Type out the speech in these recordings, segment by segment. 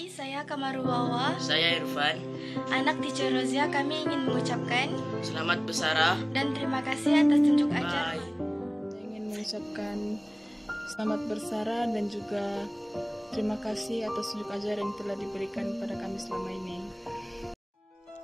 Hai, saya Kamaru Wawa. Saya Irfan. Anak teacher Rozia, kami ingin mengucapkan Selamat bersara. dan terima kasih atas tunjuk ajar. Saya ingin mengucapkan selamat bersara dan juga terima kasih atas tunjuk ajar yang telah diberikan kepada kami selama ini.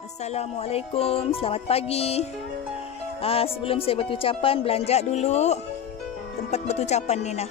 Assalamualaikum. Selamat pagi. Ah, sebelum saya berucapan, belanja dulu tempat berucapan ni nah.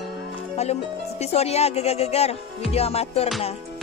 Malum episodia gegar-gegar video amatur nah.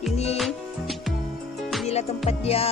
Ini inilah tempat dia.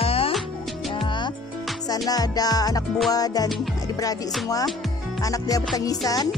Ya. Sana ada anak buah dan adik-beradik semua. Anak dia bertangisan.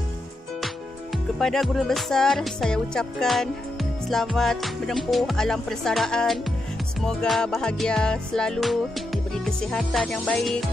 Kepada guru besar, saya ucapkan selamat menempuh alam persaraan. Semoga bahagia selalu, diberi kesihatan yang baik,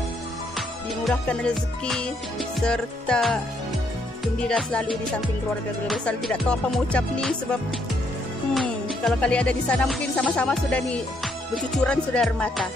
dimurahkan rezeki serta gembira selalu di samping keluarga guru besar. Tidak tahu apa mau ucap ni sebab kalau kalian ada di sana mungkin sama-sama sudah ni bercucuran sudah air mata.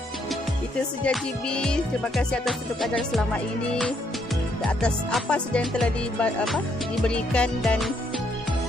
Itu saja GB. Terima kasih atas untuk ajar selama ini atas apa saja yang telah di, apa, diberikan dan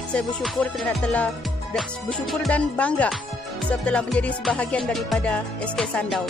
saya bersyukur kerana telah bersyukur dan bangga sebab telah menjadi sebahagian daripada SK Sandau.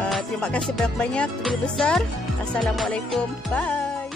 Uh, terima kasih banyak-banyak guru besar. Assalamualaikum. Bye.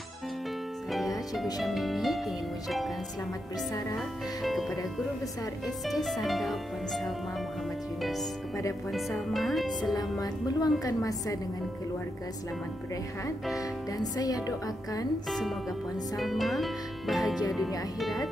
Saya Cikgu Syamini ingin mengucapkan selamat bersara kepada Guru Besar SK Sandau Puan Salma Muhammad Yunus. Kepada Puan Salma, selamat meluangkan masa dengan keluarga, selamat berehat dan saya doakan semoga Puan Salma bahagia dunia akhirat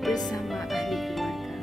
bersama ahli keluarga.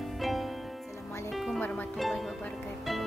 Assalamualaikum warahmatullahi wabarakatuh.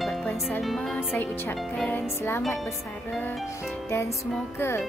Buat Puan Salma, saya ucapkan selamat bersara dan semoga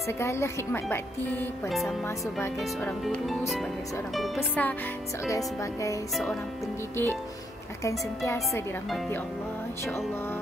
segala khidmat bakti Salma sebagai seorang guru, sebagai seorang guru besar, sebagai sebagai seorang pendidik akan sentiasa dirahmati Allah. insya-Allah.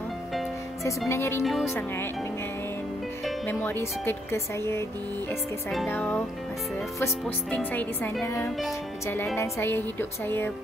Saya sebenarnya rindu sangat dengan memori suka duka saya di SK Sandau. Masa first posting saya di sana, perjalanan saya, hidup saya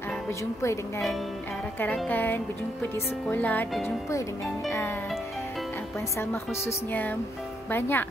uh, berjumpa dengan uh, rakan-rakan, berjumpa di sekolah, berjumpa dengan uh, Puan Salma khususnya. Banyak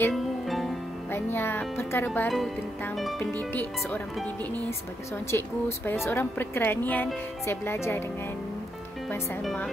ilmu banyak perkara baru tentang pendidik seorang pendidik ni sebagai seorang cikgu sebagai seorang perkeranian. Saya belajar dengan Puan Salma.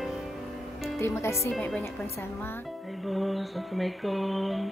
Terima kasih banyak-banyak Puan Salma. Hai bos, Assalamualaikum.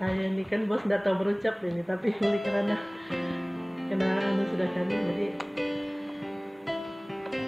Saya ni kan bos dah tahu berucap ini Tapi oleh kerana Kena anu sudah kan Jadi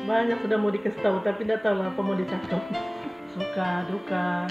Banyak sudah mau dikasih tahu Tapi dah tahu lah apa mau dicakap. Suka, duka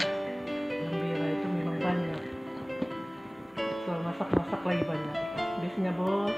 lagi banyak. Biasanya bos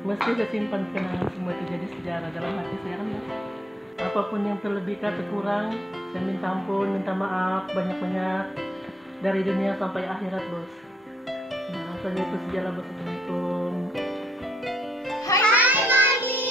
Mesti saya simpan kenangan semua itu jadi sejarah. Dalam hati saya kan apa pun yang terlebih kata kurang saya minta ampun minta maaf banyak-banyak dari dunia sampai akhirat bos. Nah, rasanya itu sejarah bos assalamualaikum. Hai Mami!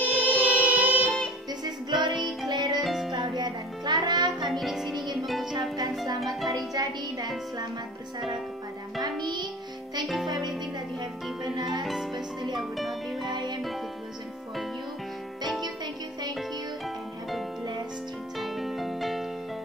This is Glory, Clarence, Claudia dan Clara. Kami di sini ingin mengucapkan selamat hari jadi dan selamat bersara kepada Mami Thank you for everything that you have given us Personally I would not be where I am if it wasn't for you Thank you, thank you, thank you and have a blessed retirement.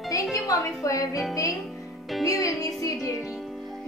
Thank you, Mommy, for everything. We will miss you dearly.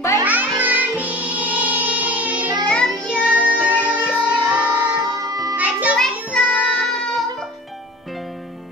Bye, Bye Mommy. We love you.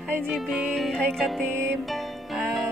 Hai GB, hai Katim.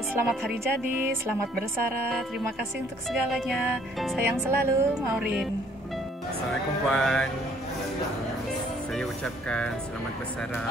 Selamat hari jadi, selamat bersara. Terima kasih untuk segalanya. Sayang selalu, Maurin. Assalamualaikum Puan. Saya ucapkan selamat bersara.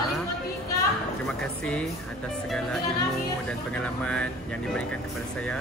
Terima kasih atas segala ilmu dan pengalaman yang diberikan kepada saya.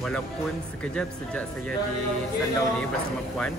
Walaupun sekejap sejak saya di Sandau ni bersama Puan,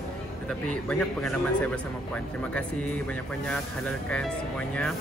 tetapi banyak pengalaman saya bersama Puan. Terima kasih banyak-banyak halalkan semuanya.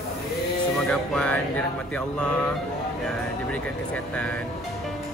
Semoga Puan dirahmati Allah dan diberikan kesihatan.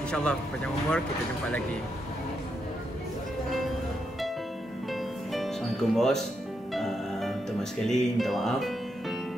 InsyaAllah panjang umur kita jumpa lagi. Assalamualaikum bos. Uh, pertama sekali minta maaf.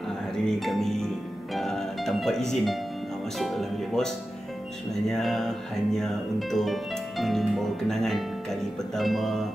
Uh, hari ini kami uh, tanpa izin uh, masuk dalam bilik bos. Sebenarnya hanya untuk mengimbau kenangan kali pertama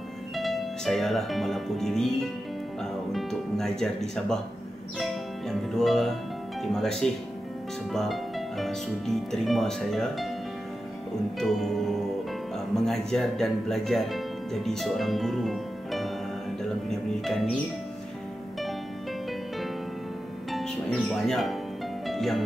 saya lah melapu diri uh, untuk mengajar di Sabah. Yang kedua, terima kasih sebab uh, sudi terima saya untuk uh, mengajar dan belajar jadi seorang guru uh, dalam dunia pendidikan ni sebenarnya banyak yang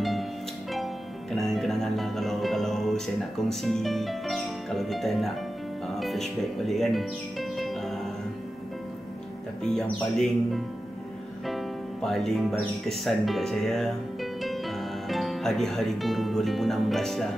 kenangan-kenangan lah kalau kalau saya nak kongsi kalau kita nak uh, flashback balik kan tapi yang paling paling bagi kesan dekat saya uh, hari-hari guru 2016 lah.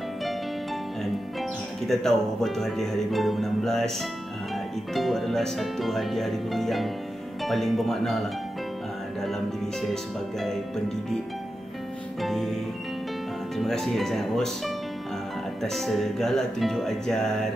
Dan uh, kita tahu apa tu hari-hari guru 2016 uh, itu adalah satu hari-hari guru yang paling bermakna lah dalam diri saya sebagai pendidik. Jadi terima kasih sangat bos atas segala tunjuk ajar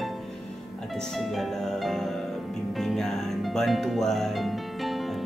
atas segala bimbingan bantuan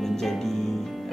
menjadi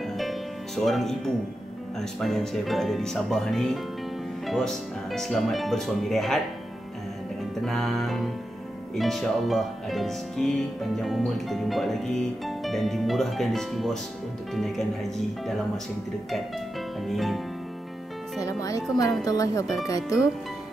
uh, seorang ibu uh, sepanjang saya berada di Sabah ni bos uh, selamat bersuami rehat uh, dengan tenang InsyaAllah ada rezeki panjang umur kita jumpa lagi dan dimurahkan rezeki bos untuk tunaikan haji dalam masa yang terdekat. Amin. Assalamualaikum warahmatullahi wabarakatuh.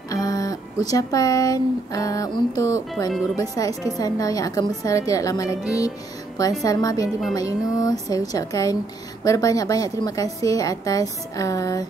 Uh, ucapan uh, untuk Puan Guru Besar SK Sandau yang akan besar tidak lama lagi Puan Salma binti Muhammad Yunus saya ucapkan berbanyak-banyak terima kasih atas uh,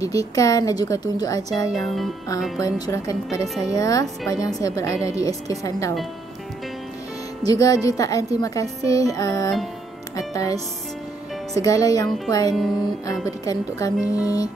didikan dan juga tunjuk ajar yang uh, Puan curahkan kepada saya sepanjang saya berada di SK Sandau. Juga jutaan terima kasih uh, atas segala yang Puan uh, berikan untuk kami,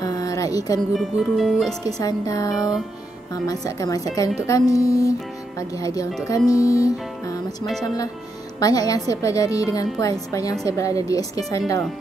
uh, raikan guru-guru SK Sandau, uh, masakan-masakan untuk kami, bagi hadiah untuk kami, uh, macam-macam lah. Banyak yang saya pelajari dengan Puan sepanjang saya berada di SK Sandau.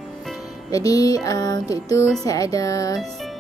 Jadi uh, untuk itu saya ada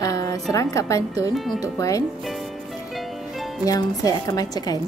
uh, serangkap pantun untuk puan yang saya akan bacakan.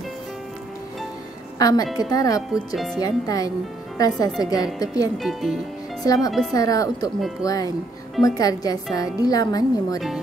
Amat ketara pucuk siantan, rasa segar tepian titi. Selamat bersara untukmu puan, mekar jasa di laman memori.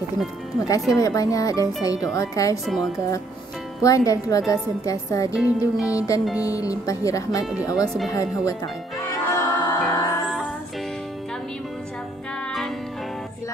Terima, terima kasih banyak-banyak dan saya doakan semoga puan dan keluarga sentiasa dilindungi dan dilimpahi rahmat oleh Allah Subhanahu Wa Taala.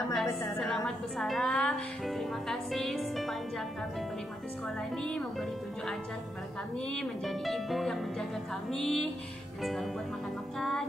selamat bersara. Selamat bersara. Terima kasih sepanjang kami menikmati sekolah ini memberi tunjuk ajar kepada kami, menjadi ibu yang menjaga kami dan selalu buat makan-makan.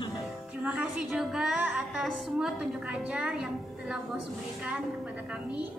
Terima kasih juga atas semua tunjuk ajar yang telah bos berikan kepada kami.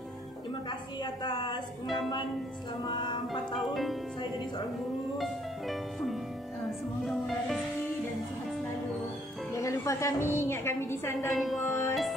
Terima kasih atas pengalaman selama 4 tahun saya jadi seorang guru. Uh, semoga murah rezeki dan sihat selalu. Jangan lupa kami, ingat kami di sandal ni bos.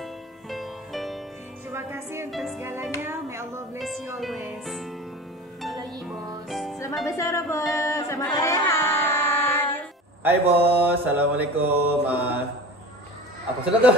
Terima kasih untuk segalanya. May Allah bless you always. Lagi bos. Selamat bersara bos. Selamat rehat. Hai bos. Assalamualaikum. Uh, apa salah tu?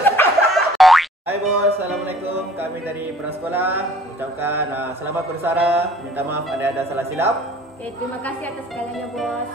Dari prasekolah ucapkan uh, selamat bersara. Minta maaf ada ada salah silap. Okay, terima kasih atas segalanya bos.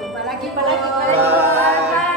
Jumpa lagi, jumpa lagi, jumpa lagi. Bye. Bye.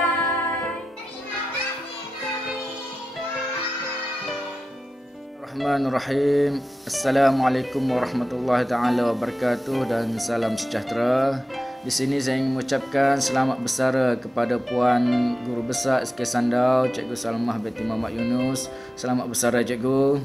Bismillahirrahmanirrahim. Assalamualaikum warahmatullahi taala wabarakatuh dan salam sejahtera. Di sini saya ingin mengucapkan selamat bersara kepada Puan Guru Besar SK Sandau, Cikgu Salmah binti Muhammad Yunus. Selamat bersara Cikgu.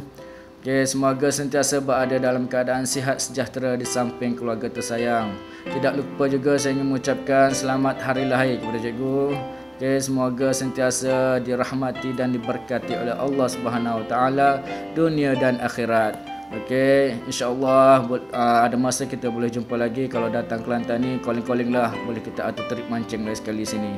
Okay, semoga sentiasa berada dalam keadaan sihat sejahtera di samping keluarga tersayang. Tidak lupa juga saya ingin mengucapkan selamat hari lahir kepada Cikgu. Okay, semoga sentiasa dirahmati dan diberkati oleh Allah Subhanahu Wa Taala dunia dan akhirat. Okey, insya-Allah uh, ada masa kita boleh jumpa lagi kalau datang Kelantan ni calling-calling lah boleh kita atur trip mancing lagi sekali sini.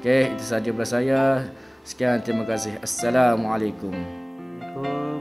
Okey, itu saja dari saya. Sekian terima kasih. Assalamualaikum. Assalamualaikum.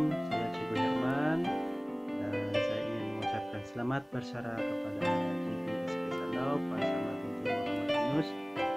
Selamat bersara kepada SK Sandau, Pak Sama binti Muhammad Yunus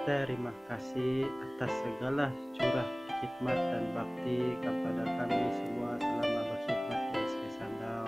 terima kasih atas segala curah khidmat dan bakti kepada kami semua selama berkhidmat di SK Sandau.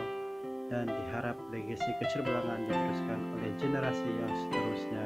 Dan diharap legasi kecerbelangan diteruskan oleh generasi yang seterusnya.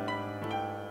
Uh,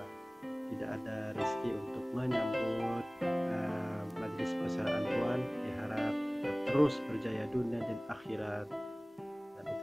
tidak ada rezeki untuk menyambut uh, majlis persaraan Puan diharap terus berjaya dunia dan akhirat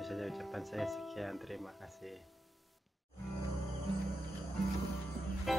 saja ucapan saya sekian terima kasih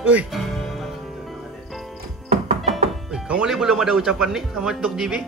Oi. Oi, kamu boleh belum ada ucapan ni sama Tok JB?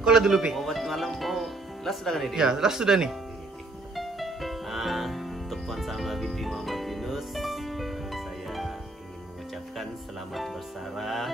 Kau lah dulu, Pi. Oh, waktu malam. Oh, last sudah kan ini? Ya, last sudah ni. Ah, Tok Puan sama binti Muhammad Yunus. mengucapkan selamat bersara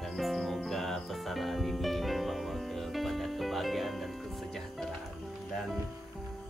dan semoga persaraan ini membawa kepada kebahagiaan dan kesejahteraan dan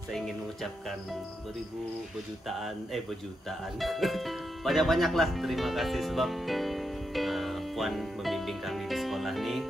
saya ingin mengucapkan beribu berjutaan eh berjutaan. Banyak banyaklah. Terima kasih sebab uh, puan membimbing kami di sekolah ni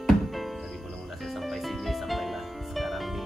dari mula-mula saya sampai sini sampailah sekarang ni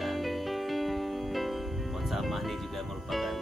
dan puan Samah ni juga merupakan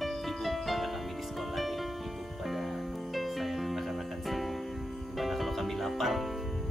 ibu pada kami di sekolah ni ibu pada saya dan rakan-rakan semua. Di mana kalau kami lapar?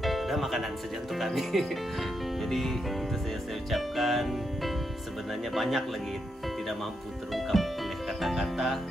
Ada makanan saja untuk kami. Jadi itu saya saya ucapkan sebenarnya banyak lagi tidak mampu terungkap oleh kata-kata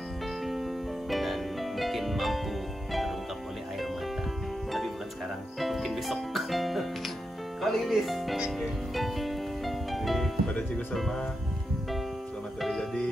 dan mungkin mampu terungkap oleh air mata. Tapi bukan sekarang mungkin besok. Bis Jadi kepada Cikgu Salma Selamat hari jadi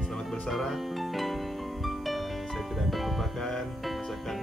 Selamat bersara Eh, Saya tidak akan lupakan Masakan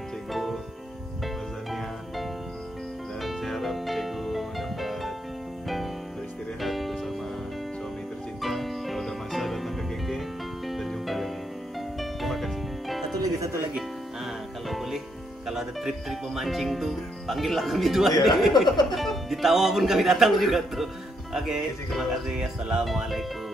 lagi satu lagi. Ah kalau boleh kalau ada trip-trip memancing tuh panggillah kami dua Iya. nih di tawa pun kami datang juga tuh oke terima kasih. Assalamualaikum